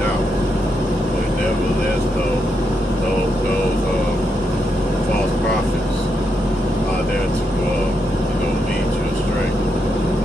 down. But nevertheless, though, though, those um, false prophets are there to, uh, you know, lead you astray.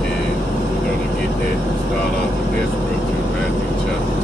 And we're going to get that, start off with that scripture, Matthew chapter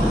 24.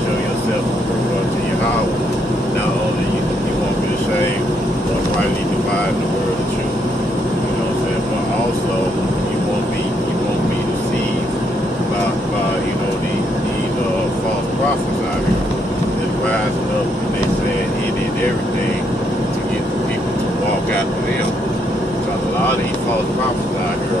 all these false prophets out here,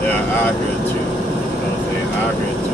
they are out here to, you know they I'm saying, out here to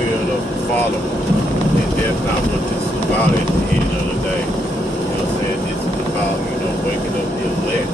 build up followers. And that's not what this is about at the end of the day. You know what I'm saying? This is about, you know, waking up the elect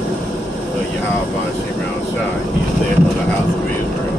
of Yahweh Shimon Shai, the elect of the house of Israel.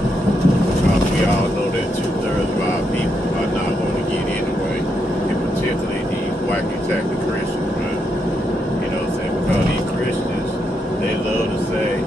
We all know that two-thirds of our people are not going to get anyway, and particularly these wacky tactic Christians, man. You know what I'm saying? Because these Christians, they love to say,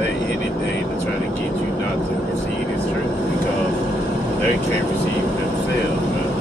say anything to try to get you not to receive this truth because they can't receive themselves. Man.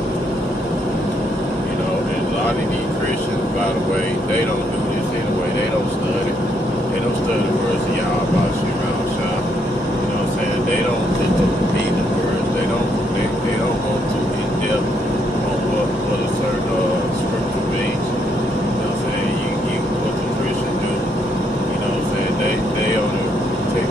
You know, and a lot of these Christians, by the way, they don't do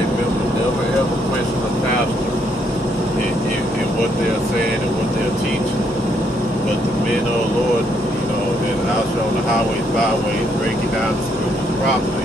they will never ever question a pastor and, and, and what they're saying and what they're teaching. But the men of the Lord, you know, and out on the highways, byways, breaking down the scriptures properly,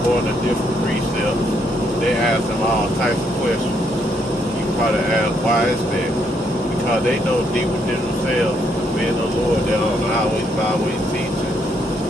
going to different precepts, they ask them all types of questions. You probably ask, why is that? Because they know deep within themselves, the men of the Lord, they're on the highways, byways, teaching,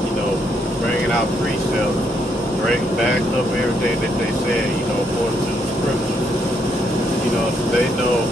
you know, bringing out precepts, right? Backs up everything that they said, you know, according to the scripture. You know, so they know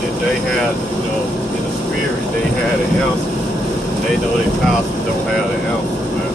that they had, you know, in the spirit, they had an answer. They know their pastors don't have an answer, man.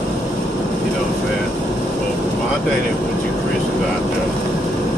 You know what I'm saying? But my thing is with you Christians out there,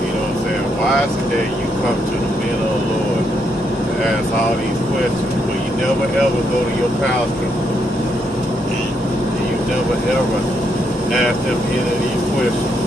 you know what I'm saying? Why is it that you come to the men of the Lord to ask all these questions, but you never ever go to your pastor? And you never ever ask them any of these questions?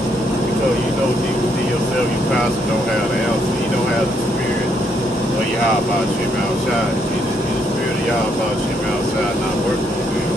Because you know deep within yourself your pastor don't have the answer. He don't have the spirit of Yahweh Shem outside. The, the spirit of Yahweh Shem outside not working with him.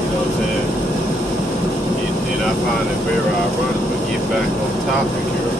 You know what I'm saying? And, and I find it very ironic, but get back on topic here.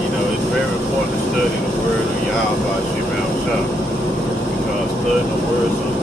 You know, it's very important to study the word of Yahweh Shem outside. Because studying the words of,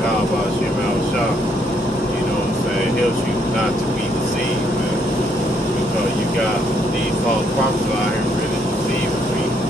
Yahweh Shem outside, you saying, helps you not to be deceived, man. Because you got these false prophets out here really deceiving people.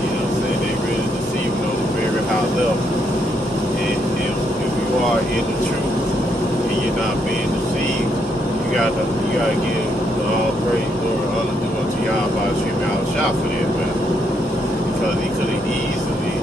You know what I'm saying? They really deceiving on a very high level. And if, if you are in the truth and you're not being deceived, you gotta you gotta give all praise, glory, honor due unto Yahweh Shem out shout for that, man. Because he could have easily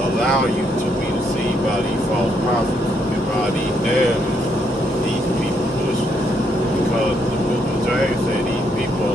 allow you to be deceived by these false prophets and by these narratives these people push. Because the book of James said these people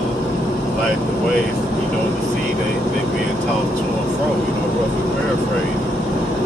like the ways, you know, the sea they they being tossed to and fro, you know, roughly paraphrase.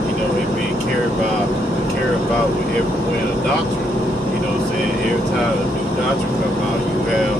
You know, it being carried by carried about with every wind of doctrine. You know what I'm saying? Every time a new doctrine come out, you have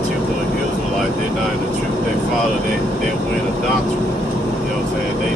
particular Israelites, they're not in the truth, they follow that, that wind of doctrine. You know what I'm saying? They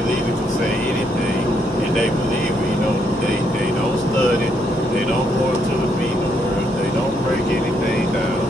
say anything and they believe it, you know, they they don't study, they don't go into the meaning of words, they don't break anything down.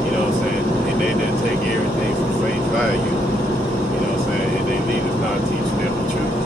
You know what I'm saying? And they then take everything for face value. You know what I'm saying? And they leaders not teaching them the truth.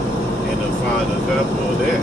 And a fine example of that,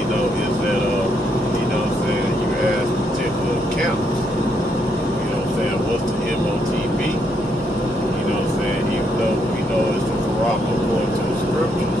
you know, is that uh, you know what I'm saying, you ask particular accounts, you know what I'm saying, what's the MOTB? You know what I'm saying? Even though we know it's the Quran according to the scriptures,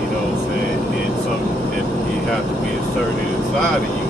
you know what I'm saying, and something that you have to be inserted inside of you,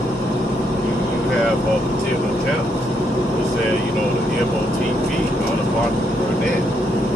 you, you have a particular accounts that say, you know, the MOTB on the Martha Burnett,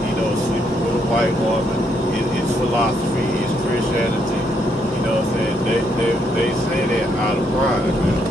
you know, sleeping with a white woman, it, it's philosophy, it's Christianity, you know what I'm saying? They they say that out of pride, man.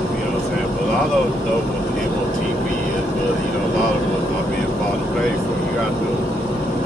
You know what I'm saying? But I don't know what the MOTB is, but you know, a lot of them are being bought and paid for. You got to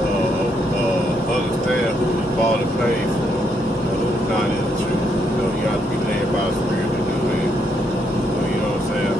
uh, uh, understand who is bought and paid for and who's not in the truth. You know, you got to be led by the Spirit to do that. So, you know what I'm saying?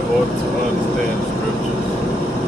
In order to understand the scriptures,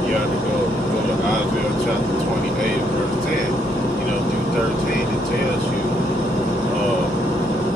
you have to go go to Isaiah chapter 28 verse 10. You know, through 13, it tells you, uh,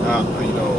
how, you know,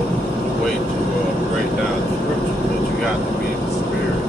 the way to uh, break down the scriptures, but you got to be in the spirit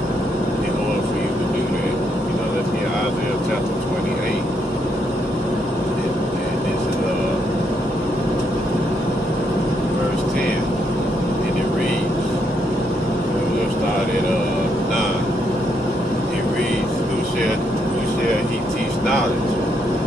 in order for you to do that. You know, let's hear Isaiah chapter 28. And, and this is uh, verse 10, and it reads, and we'll start at uh, 9. It reads, who shall, who shall he teach knowledge?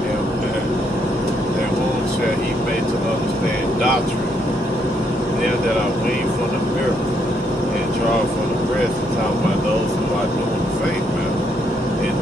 And, and, and whom shall he make to understand doctrine? Them that are weaned from the milk and draw from the breast, and talking about those who are doing the faith, man. And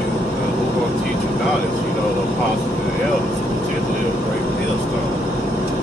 you, uh, who gonna teach you knowledge? You know, the apostles and the elders, particularly a great millstone.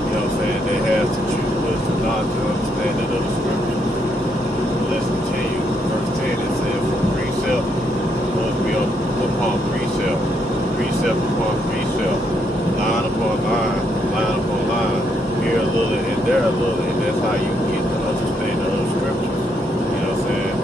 You know what I'm saying? They have to choose wisdom, knowledge, and understanding of the scriptures. Let's continue. Verse 10, it says, For precept must be up- upon precept, precept upon precept, line upon line, line upon line, here a little, and that's how you get the understanding of the scriptures. You know what I'm saying?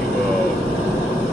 You uh,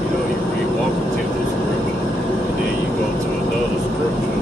you know, you read one particular scripture, and then you go to another scripture,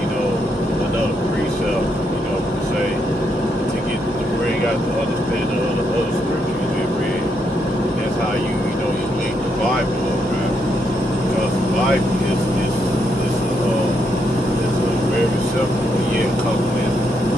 you know, another precept, you know, to say to get to bring out the understanding of the other scriptures they read. And that's how you, you know, you link the Bible up, man. Because the Bible is is is a uh, is a very simple but yet complex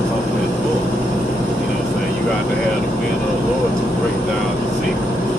complex book. You know what I'm saying? You got to have the will of the Lord to break down the secrets.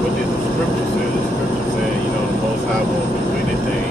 What did the scripture say? The scripture said, you know, the most high won't do anything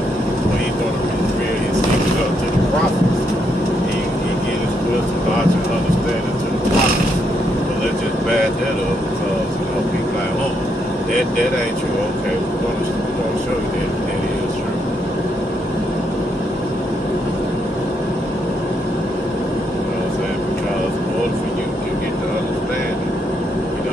when he's gonna reveal his secrets unto the prophets. He he give his wisdom, knowledge, and understanding to the prophets. But let's just bad that up because you know people like, oh, that that ain't true. Okay, we're gonna we're gonna show you that that is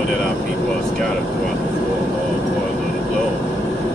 showing that our people are scattered throughout the four uh, corners of the globe.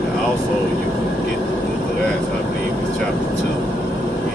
And also, you can get the book of Acts, I believe it's chapter 2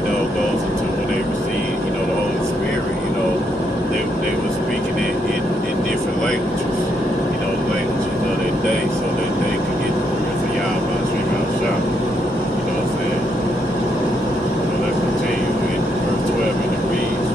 you know, goes into when they received, you know, the Holy Spirit, you know, they, they were speaking in, in, in different languages, you know, the languages of their day, so that they could get the words of Yahweh Shem Shah. You know what I'm saying? So let's continue in verse 12, and it reads,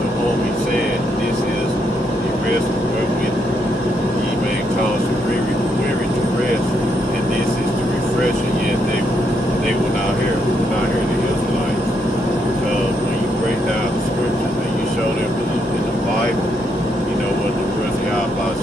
To whom he said, This is the rest wherewith ye may cause the weary, weary to rest, and this is the refreshing, yet they, they will not hear, will not hear the Israelites because when you break down the scriptures and you show them in the, in the Bible, you know what the words of Yahweh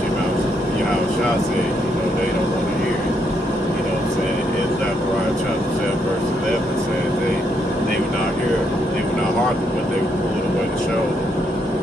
Shem Yahweh said, you know, they don't want to hear it. You know what I'm saying? In Zechariah chapter 7, verse 11 says they they would not hear, they would not hearken, but they would pull away the shoulder.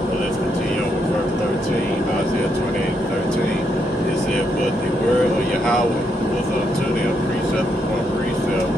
But let's continue on with verse 13, Isaiah 28 and 13. It said, But the word of Yahweh was unto them precept upon precept,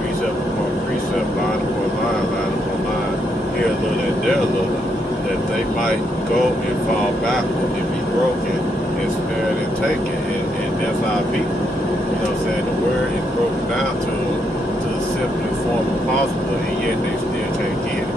precept upon precept, line upon line, line upon line, here a little and there a little, that they might go and fall backward and be broken snared and taken. And, and that's our people. You know what I'm saying? The word is broken down to to the simplest form possible, and yet they still can't get it.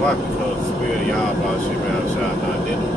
Why? Because the spirit of Yahweh Shem Shah not dealing.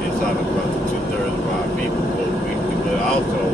It's talking about the two thirds of our people, but we, we but also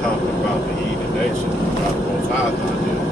talking about the heathen nation, about the most high not dealing.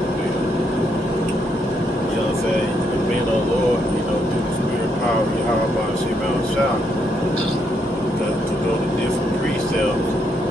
You know what I'm saying? The men of the Lord, you know, through the spirit power of Yahweh Shem Shah, to, to go to different precepts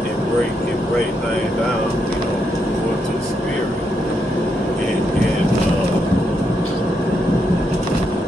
and break and break things down, you know, according to the spirit. And and uh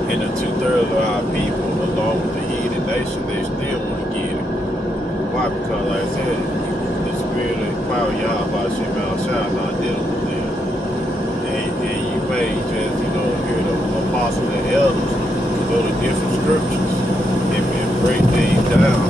and the two thirds of our people, along with the heathen nation, they still want to get it. Why? Because like I said, the spirit of power of Yahweh Shem Shah not dealing with them. And, and you may just, you know, hear the apostles and elders go to different scriptures and break things down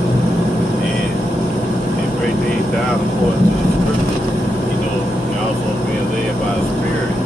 and and break things down according to the scripture. You know, and also being led by the spirit,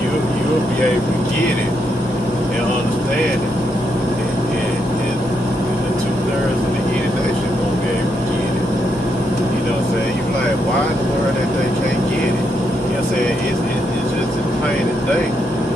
you you'll be able to get it and understand it. And, and, and, and the two thirds of the heathen nation won't be able to get it. You know what I'm saying? You're like, why in the world that they can't get it? You know what I'm saying? It's, it, it's just as plain as day,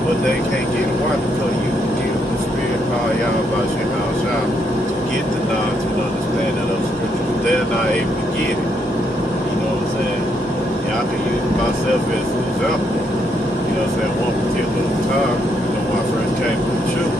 but they can't get it. Why? Because you give the spirit power Yahweh Shem Shah to get the knowledge and understanding of scriptures. They're not able to get it. You know what I'm saying? Yeah, I can use myself as an example. You know what I'm saying? One particular time, you know, when I first came to the truth,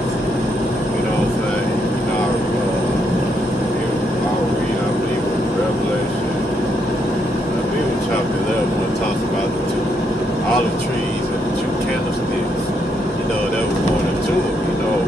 you know what I'm saying? You know, I, uh, I'll read, I believe, in Revelation, I believe in chapter 11, when it talks about the two olive trees and two candlesticks. You know, that was going into it, you know.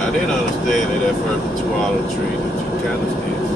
I didn't understand it at first, the two olive trees and two candlesticks.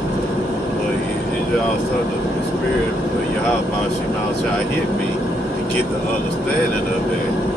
But it, it all sudden, the spirit of Yahweh Shema Shai hit me to get the understanding of that.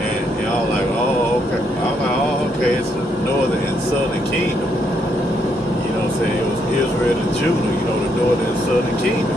And, was like, oh, okay. I was like, oh, okay, it's the northern and southern kingdom. You know what I'm saying? It was Israel and Judah, you know, the northern and southern kingdom.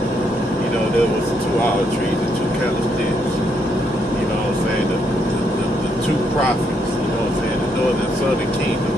You know, there was two olive trees and two candlesticks. You know what I'm saying? The, the, the, the two prophets, you know what I'm saying? The northern and southern kingdom.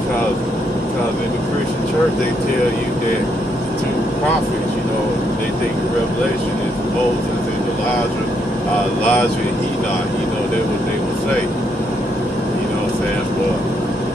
Because, because in the Christian church, they tell you that the two prophets, you know, they think the revelation is Moses and Elijah, uh, Elijah and Enoch, you know, that's what they would say. You know what I'm saying? But,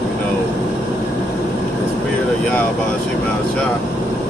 you know, the spirit of Yahweh Shem Shah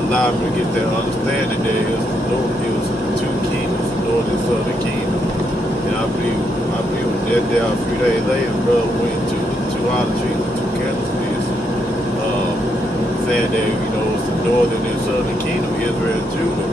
allowed me to get that understanding that it was, it was two kingdoms, the northern and southern kingdom. I believe, I with that there a few days later, brother went to the two idolatries, the two candlesticks, uh, saying that, you know, it's the northern and southern kingdom, Israel and Judah.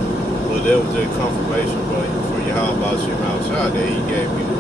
But that was a confirmation for, for Yahweh Shem that he gave me the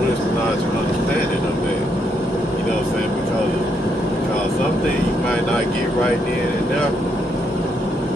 wisdom, knowledge, and understanding of that. You know what I'm saying? Because, because something you might not get right then and there,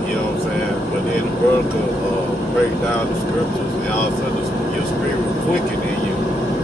you know what I'm saying? But then the world could uh, break down the scriptures and all of a sudden spirit will quicken in you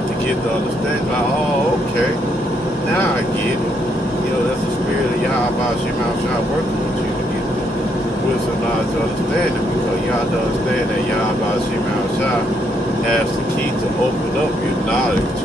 to get the understanding. Like, oh, okay, now I get it. You know, that's the spirit of Yahweh Shema Shah working with you to get the wisdom, knowledge, understanding because to understand that Yahweh Shema Shah has the key to open up your knowledge.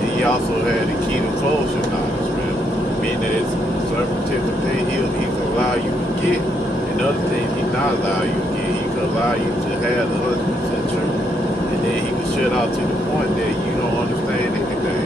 And he also had the key to close your knowledge, man. Meaning that it's certain particular thing he'll, he can allow you to get and other things he not allow you to get. He can allow you to have the 100% truth. And then he can shut out to the point that you don't understand anything.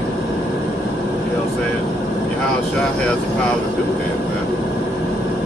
You know what I'm saying? Yahushua has the power to do that, man.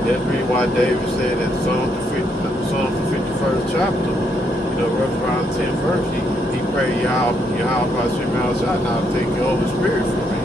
That's reason why David said that Psalm the Psalm the 51st chapter, you know, rough around 10 verse, he, he prayed Yahweh, Yahweh Hashem Yahushua, now take your Holy Spirit from me.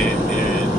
And, and,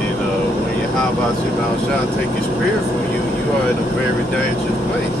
and uh, when Yahweh Hashem Yahushua take his spirit from you, you are in a very dangerous place.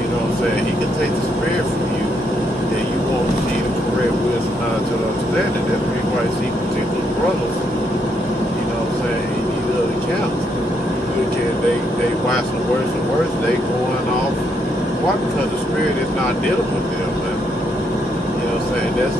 You know what I'm saying? He can take the spirit from you, and you won't see the correct wisdom, uh, knowledge, and understanding. That's the reason why you see particular brothers, you know what I'm saying, in these other camps. Look at they, they watching worse and worse, they going off. Why? Because the spirit is not dealing with them, man. You know what I'm saying? That's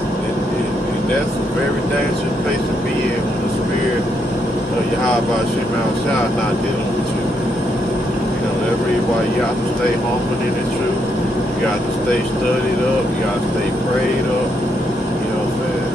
that's a very dangerous place to be in when the spirit of Yahweh Shema Shah is not dealing with you. You know, that's the reason why you got to stay humble in the truth. You got to stay studied up. You got to stay prayed up. You know what I'm saying?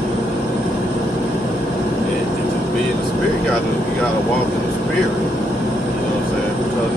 And, and to be in the spirit, you gotta you gotta walk in the spirit. You know what I'm saying? Because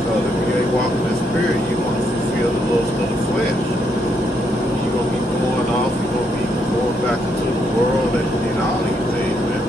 because if you ain't walking in the spirit, you're gonna fulfill the lust of the flesh. You're gonna be going off. You're gonna be going back into the world and, and all these things, man.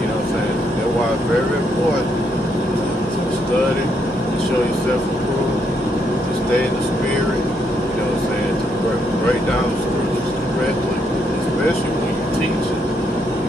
You know what I'm saying? That's why it's very important to, to study, to show yourself approved, to stay in the spirit. You know what I'm saying? To break, break down the scriptures correctly, especially when you teach it.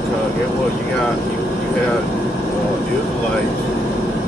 Because guess what? You got you you have uh, Israelites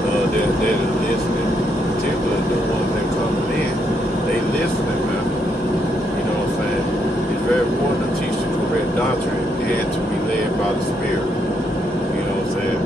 uh, that that are listening, particularly the ones that coming in. They listening, man. You know what I'm saying? It's very important to teach the correct doctrine and to be led by the Spirit. You know what I'm saying?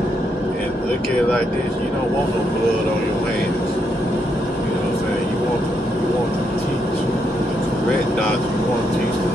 And look at it like this: you don't want no blood on your hands. You know what I'm saying? You want to, you want to teach the correct doctrine. You want to teach the,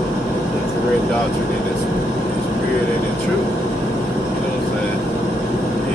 the correct doctrine in its, in spirit and in truth. You know what I'm saying?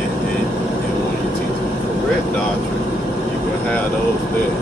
And, and, and when you teach the correct doctrine, you can have those that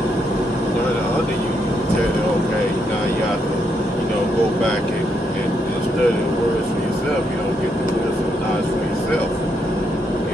learn under you. You tell them, okay, now you got to, you know, go back and, and, and study the words for yourself. You know, get the wisdom knowledge for yourself.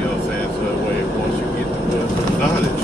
You know what I'm saying? So that way, once you get the wisdom and knowledge,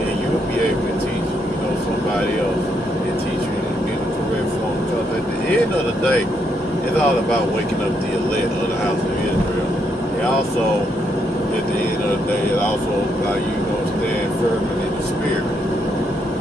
then you'll be able to teach, you know, somebody else and teach you form. Because at the end of the day, it's all about waking up the elite of the house of Israel. And also, at the end of the day, it's also about you going to stand firm in the spirit.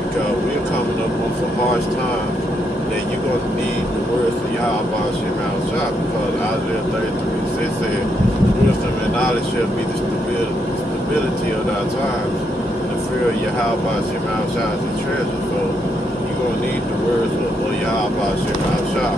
Because we're coming up on some harsh times that you're going to need the words of Yahweh Shem Shah because Isaiah 33 6 said, Wisdom and knowledge shall be the stability of our times. Of Yahweh Shem Shah is a treasure. So you're going to need the words of, of Yahweh Shem Shah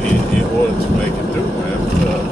in, in order to make it through, man. Because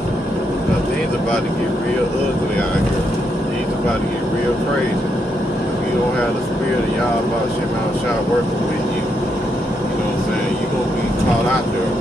uh, things about to get real ugly out here. Things about to get real crazy. If you don't have the spirit of Yahweh Shem Shah working with you, you know what I'm saying, you're going to be caught out there.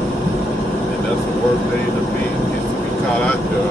And that's the worst thing to be, is to be caught out there,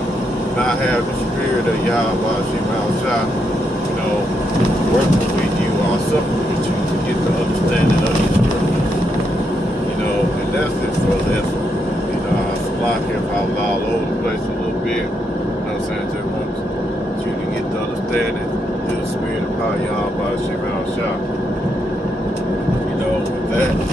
not have the spirit of Yahweh Shem Shah,